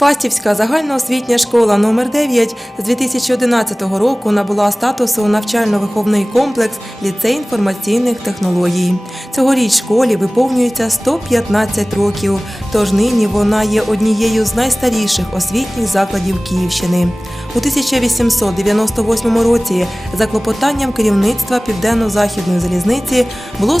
Фастівська загальноосвітня школа номер 9 з 2011 року набула статусу навчально-виховний комплекс ліцей інформаційних технологій. Цьогоріч школі виповнюється 115 років, тож нині вона є однією з найстаріших освітніх закладів Київщини. У 1898 році за клопотанням керівництва Південно-Західної залізниці було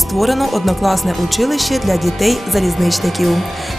створено однокласне училище для дітей залізничників.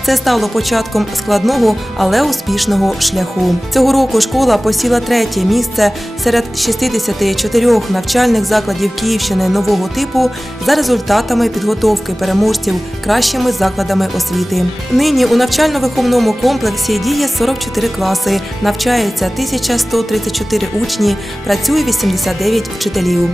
Це стало початком складного, але успішного шляху. Цього року школа посіла третє місце серед 64 навчальних закладів Київщини нового типу за результатами підготовки переможців кращими закладами освіти. Нині у навчально-виховному комплексі діє 44 класи, навчається 1134 учні, працює 89 вчителів.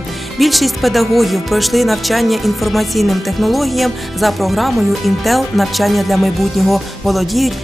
Більшість педагогів пройшли навчання інформаційним технологіям за програмою Інтел навчання для майбутнього, володіють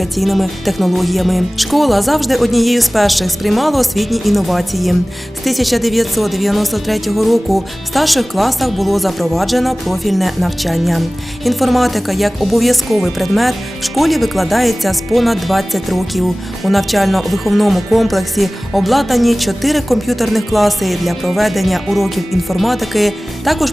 інформаційно-комунікаційними технологіями. Школа завжди однією з перших сприймала освітні інновації. З 1993 року в старших класах було запроваджено профільне навчання. Інформатика як обов'язковий предмет в школі викладається з понад 20 років. У навчально-виховному комплексі обладнані 4 комп'ютерних класи для проведення уроків інформатики. Також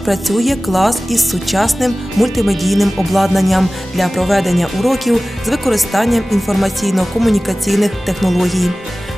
працює клас із сучасним мультимедійним обладнанням для проведення уроків з використанням інформаційно-комунікаційних технологій.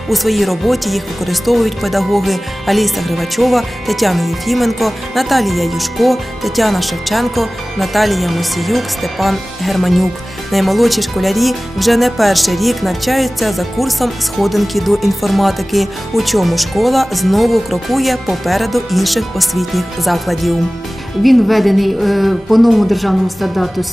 У своїй роботі їх використовують педагоги Аліса Гривачова, Тетяна Єфіменко, Наталія Юшко, Тетяна Шевченко, Наталія Мосіюк, Степан Германюк. Наймолодші школярі вже не перший рік навчаються за курсом сходинки до інформатики, у чому школа знову крокує попереду інших освітніх закладів. Він введений е, по новому державному стандарту з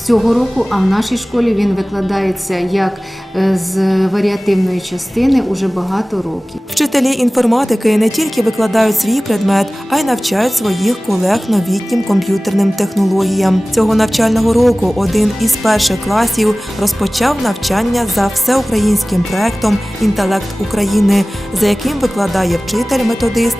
цього року, а в нашій школі він викладається як е, з варіативної частини уже багато років. Вчителі інформатики не тільки викладають свій предмет, а й навчають своїх колег новітнім комп'ютерним технологіям. Цього навчального року один із перших класів розпочав навчання за всеукраїнським проектом Інтелект України, за яким викладає вчитель-методист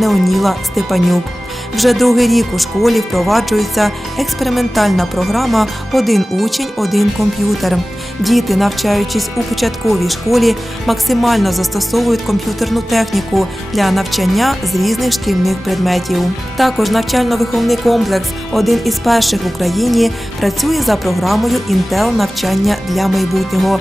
Неоніла Степанюк. Вже другий рік у школі впроваджується експериментальна програма Один учень, один комп'ютер. Діти, навчаючись у початковій школі, максимально застосовують комп'ютерну техніку для навчання з різних шкільних предметів. Також навчально-виховний комплекс, один із перших в Україні, працює за програмою Інтел навчання для майбутнього,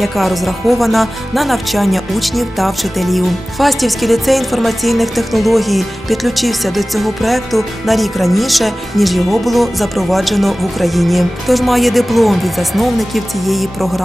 яка розрахована на навчання учнів та вчителів. Фастівський ліцей інформаційних технологій підключився до цього проекту на рік раніше, ніж його було запроваджено в Україні. Тож має диплом від засновників цієї програми.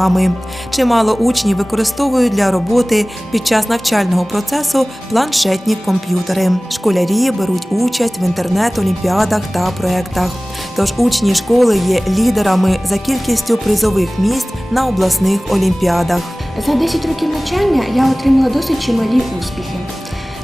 Чимало учнів використовують для роботи під час навчального процесу планшетні комп'ютери. Школярі беруть участь в інтернет-олімпіадах та проєктах. Тож учні школи є лідерами за кількістю призових місць на обласних олімпіадах. За 10 років навчання я отримала досить чималі успіхи.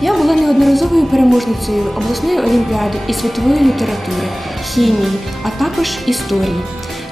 Я була неодноразовою переможницею обласної олімпіади і світової літератури, хімії, а також історії.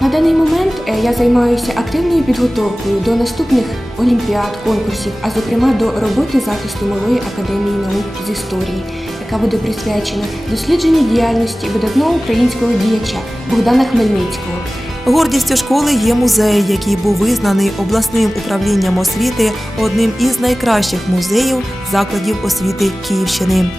На даний момент е, я займаюся активною підготовкою до наступних олімпіад, конкурсів, а зокрема до роботи захисту малої академії наук з історії, яка буде присвячена дослідженню діяльності видатного українського діяча Богдана Хмельницького. Гордістю школи є музей, який був визнаний обласним управлінням освіти одним із найкращих музеїв закладів освіти Київщини.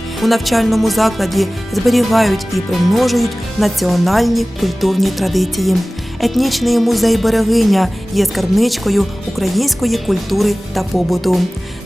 У навчальному закладі зберігають і примножують національні культурні традиції. Етнічний музей Берегиня є скарбничкою української культури та побуту.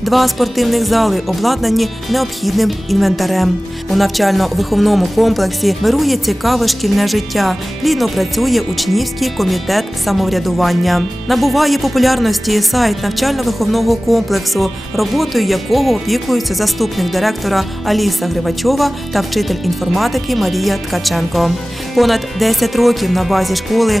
Два спортивних зали обладнані необхідним інвентарем. У навчально-виховному комплексі вирує цікаве шкільне життя. Плідно працює учнівський комітет самоврядування. Набуває популярності сайт навчально-виховного комплексу, роботою якого опікується заступник директора Аліса Гривачова та вчитель інформатики Марія Ткаченко. Понад 10 років на базі школи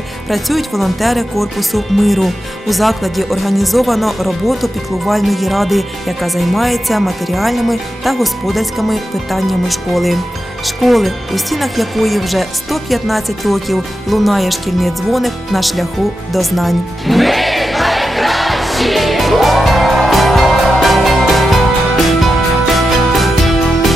працюють волонтери корпусу миру. У закладі організовано роботу піклувальної ради, яка займається матеріальними та господарськими питаннями школи. Школи, у стінах якої вже 115 років лунає шкільний дзвоник на шляху до знань. Ми найкращі!